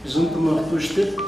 біз ынтымақты күштеп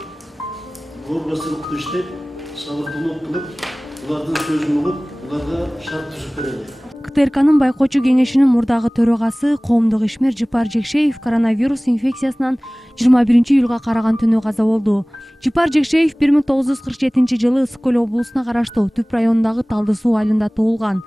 бауырластықты күштеп салықтылық қылып олардың сөзін ұғып оларға шарт түзіп береді ктркнын байкоочу кеңешинин мурдагы төрагасы коомдук ишмер жыпар жекшеев коронавирус инфекциясынан 21 июлга караган түнү каза болду жыпар жекшеев 1947 жылы ысык көл облусуна караштуу түп районундагы талдысуу айылында туулган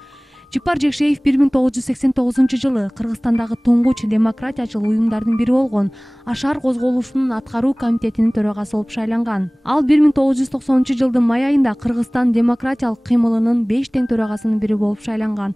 жыпар жекшеев бир миң тогуз жүз сексен тогузунчу жылы кыргызстандагы туңгуч демократиячыл уюмдардын бири болгон ашар козголушунун аткаруу комитетинин төрагасы болуп шайланган. Ал бир миң тогуз жүз токсонунчу жылдын май айында кыргызстан демократиялык кыймылынын беш тең төрагасынын бири болуп шайланган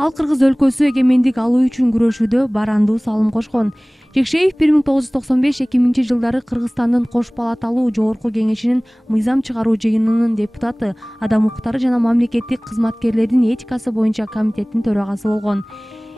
ал кыргыз өлкөсү эгемендик алуу үчүн күрөшүүдө барандуу салым кошкон. Жекшеев бир миң тогуз жүз токсон беш эки миңинчи жылдары кыргызстандын кош палаталуу жогорку кеңешинин мыйзам чыгаруу жыйынынын депутаты адам укуктары жана мамлекеттик кызматкерлердин этикасы боюнча комитеттин төрагасы болгон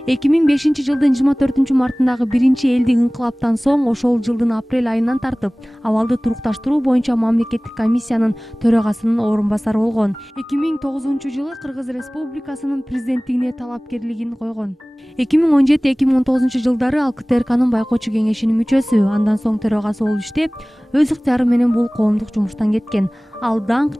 эки миң бешинчи жылдын жыйырма төртүнчү мартындагы биринчи элдик ыңкылаптан соң ошол жылдын апрель айынан тартып абалды турукташтыруу боюнча мамлекеттик комиссиянын төрагасынын орун басары болгон. эки миң тогузунчу жылы кыргыз республикасынын президенттигине талапкерлигин койгон. эки миң он жети эки миң он тогузунчу жылдары ал ктркнын байкоочу кеңешинин мүчөсү. Андан соң төрагасы болуп иштеп өз ыктыяры менен бул коомдук жумуштан кеткен ал даңк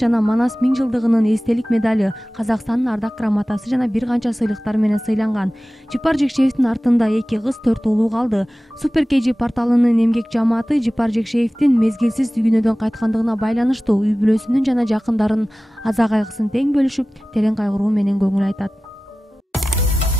жана манас миң жылдыгынын эстелик медали казакстандын ардак грамотасы жана бир канча сыйлыктар менен сыйланган. Жыпар жекшеевдин артында эки кыз төрт уулу калды. Супер kg порталынын эмгек жамааты жыпар жекшеевдин мезгилсиз дүйнөдөн кайткандыгына байланыштуу үй бүлөсүнүн жана жакындарынын аза кайгысын тең бөлүшүп терең кайгыруу менен көңүл айтат.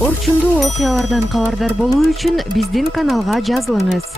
Орчундуу окуялардан кабардар болуу үчүн биздин каналга жазылыңыз